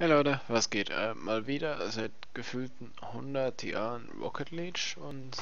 Hey Leute, was geht? Äh, mal wieder seit gefühlten 100 Jahren Rocket League und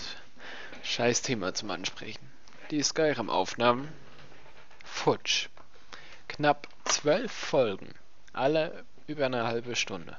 scheiß Thema zum Ansprechen. Die Skyrim-Aufnahmen. Futsch. Knapp 12 Folgen. Alle über eine halbe Stunde.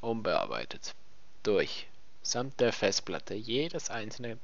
Unbearbeitet. Durch. Samt der Festplatte. Jedes einzelne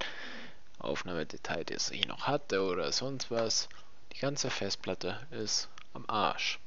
Aufnahmedetail, das ich noch hatte oder sonst was. Die ganze Festplatte ist am Arsch.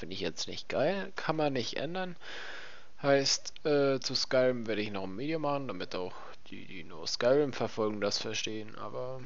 Finde ich jetzt nicht geil. Kann man nicht ändern. Heißt, äh, zu Skyrim werde ich noch ein Video machen, damit auch die, die nur Skyrim verfolgen, das verstehen. Aber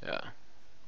ja,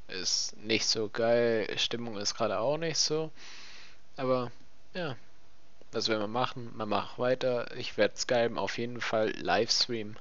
ist nicht so geil. Stimmung ist gerade auch nicht so. Aber ja, was will man machen? Man macht weiter. Ich werde Skyrim auf jeden Fall live streamen.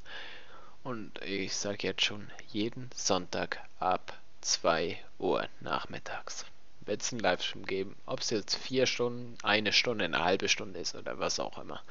Und ich sage jetzt schon, jeden Sonntag ab 2 Uhr nachmittags wird es einen Livestream geben. Ob es jetzt vier Stunden, eine Stunde, eine halbe Stunde ist oder was auch immer.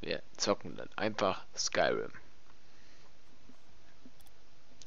Wir zocken dann einfach Skyrim.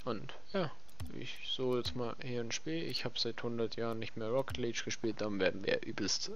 Und ja, ich so jetzt mal hier ein Spiel. Ich habe seit 100 Jahren nicht mehr Rocket League gespielt, dann werden wir übelst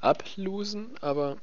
ablosen. Aber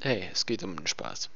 hey, es geht um den Spaß.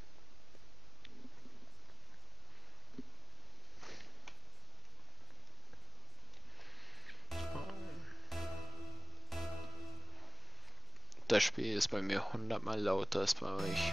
Das Spiel ist bei mir hundertmal lauter als bei euch.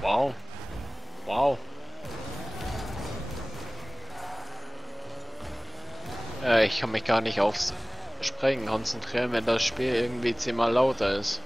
Wow. Wow. Äh, ich kann mich gar nicht aufs Sprengen konzentrieren, wenn das Spiel irgendwie zehnmal lauter ist.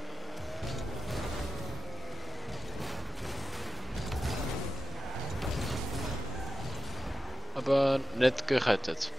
Aber nicht gerettet.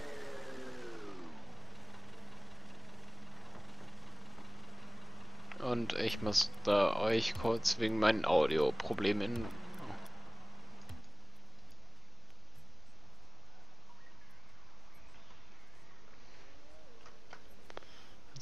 Und ich muss da euch kurz wegen meinen Audio-Problemen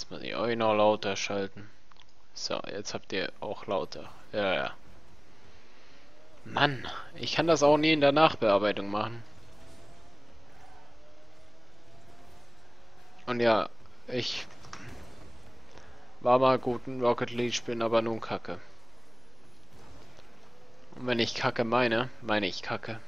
Jetzt muss ich euch noch lauter schalten. So, jetzt habt ihr auch lauter. Ja, ja. Mann, ich kann das auch nie in der Nachbearbeitung machen. Und ja, ich war mal gut in Rocket League, bin aber nun kacke. Und wenn ich kacke meine, meine ich kacke.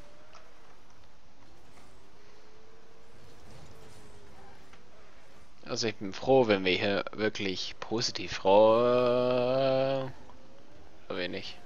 Also ich bin froh, wenn wir hier wirklich positiv froh... Äh, wenig.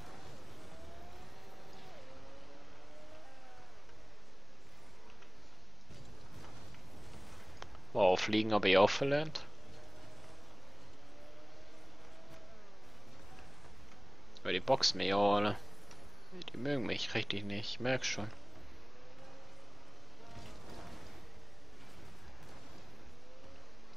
Wow, fliegen habe ich auch verlernt. Die boxen mich alle. Die mögen mich richtig nicht, ich merk's schon.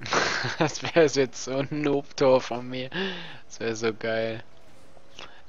das wäre jetzt so ein Noob-Tor von mir. Das wäre so geil.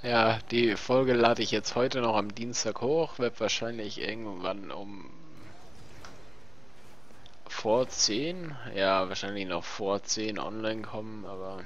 Ja, die Folge lade ich jetzt heute noch am Dienstag hoch. Wird wahrscheinlich irgendwann um vor 10. Ja, wahrscheinlich noch vor 10 online kommen, aber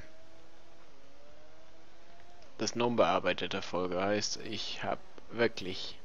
das eine unbearbeitete Folge heißt, ich habe wirklich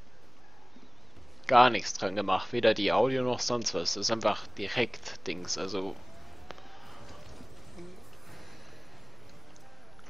gar nichts dran gemacht, weder die Audio noch sonst was. Das ist einfach direkt Dings, also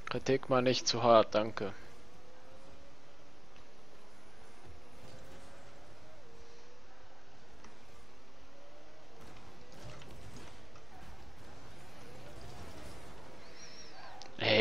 Kritik mal nicht zu hart, danke.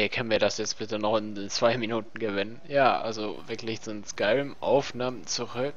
Hey, können wir das jetzt bitte noch in zwei Minuten gewinnen? Ja, also wirklich sind Skyrim-Aufnahmen zurück.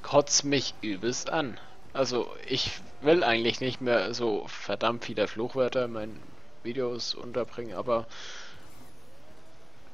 Kotzt mich übelst an. Also ich will eigentlich nicht mehr so verdammt viele Fluchwörter in meinen Videos unterbringen, aber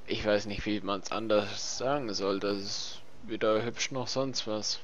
ich weiß nicht, wie man es anders sagen soll. Das ist weder hübsch noch sonst was.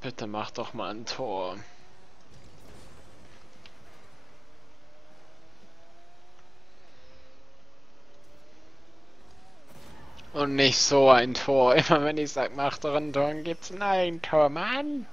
Bitte mach doch mal ein Tor. Und nicht so ein Tor. Immer wenn ich sag, mach doch ein Tor, gibt's ein Tor, Mann.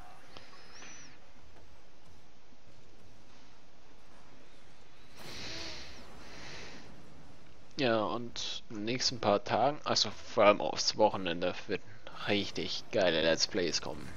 Ja, und in den nächsten paar Tagen, also vor allem aufs Wochenende, wird richtig geile Let's Plays kommen.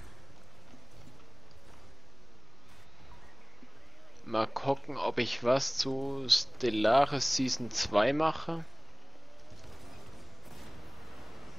Mal gucken, ob ich was zu Stellaris Season 2 mache.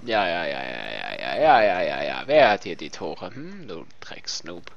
Ja, ja, ja, ja, ja, ja, ja, ja, ja. Wer hat hier die Tore? Hm, du Drecksnoob.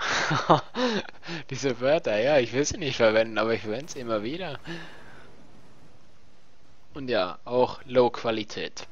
Diese Wörter, ja, ich will sie nicht verwenden, aber ich verwende sie immer wieder. Und ja, auch Low Qualität.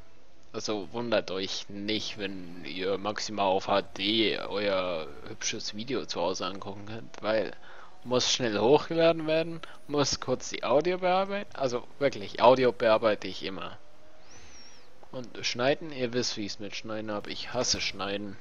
Also wundert euch nicht, wenn ihr maximal auf HD euer hübsches Video zu Hause angucken könnt, weil muss schnell hochgeladen werden, muss kurz die Audio bearbeiten. Also wirklich, Audio bearbeite ich immer. Und schneiden, ihr wisst, wie ich es mit Schneiden habe. Ich hasse Schneiden.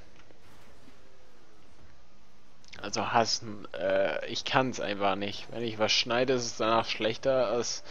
Also hassen, äh, ich kann es einfach nicht. Wenn ich was schneide, ist es danach schlechter, als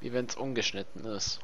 wie wenn es ungeschnitten ist.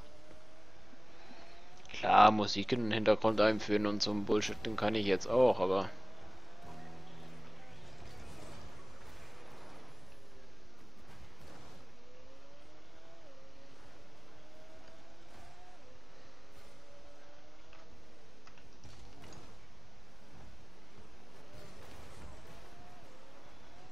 Klar, Musik in den Hintergrund einführen und so ein Bullshit, den kann ich jetzt auch, aber...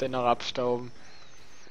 den noch abstauben.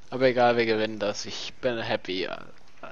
Aber egal, wir gewinnen das. Ich bin happy.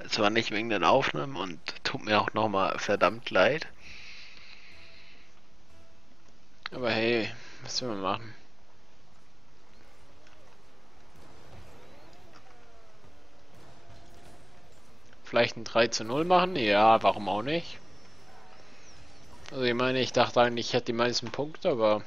Zwar nicht wegen den Aufnahmen und tut mir auch nochmal verdammt leid. Aber hey, was will man machen? Vielleicht ein 3 zu 0 machen? Ja, warum auch nicht? Also ich meine, ich dachte eigentlich, ich hätte die meisten Punkte, aber...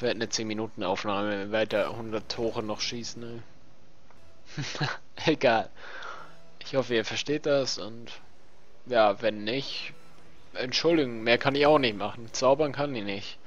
Ja, wird eine 10 Minuten Aufnahme, weiter 100 Tore noch schießen. Ne? Egal. Ich hoffe, ihr versteht das und ja, wenn nicht, Entschuldigung, mehr kann ich auch nicht machen. Zaubern kann ich nicht.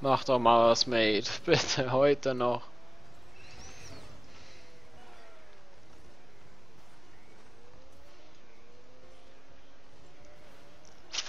Mach doch mal was, Mate. Bitte heute noch.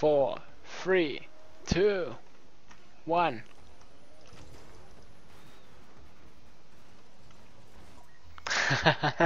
Four, three, two, one.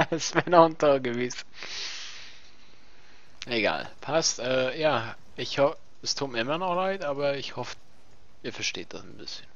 das wäre noch ein Tor gewesen. Egal, passt. Äh, ja, ich hoffe, es tut mir immer noch leid, aber ich hoffe, ihr versteht das ein bisschen.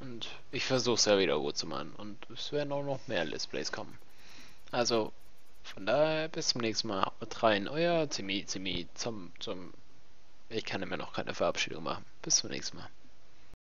Und ich versuche es ja wieder gut zu machen. Und es werden auch noch mehr Let's Plays kommen. Also, von daher, bis zum nächsten Mal. Haut rein, euer Zimi, Zimi, zum, zum ich kann immer noch keine Verabschiedung machen. Bis zum nächsten Mal.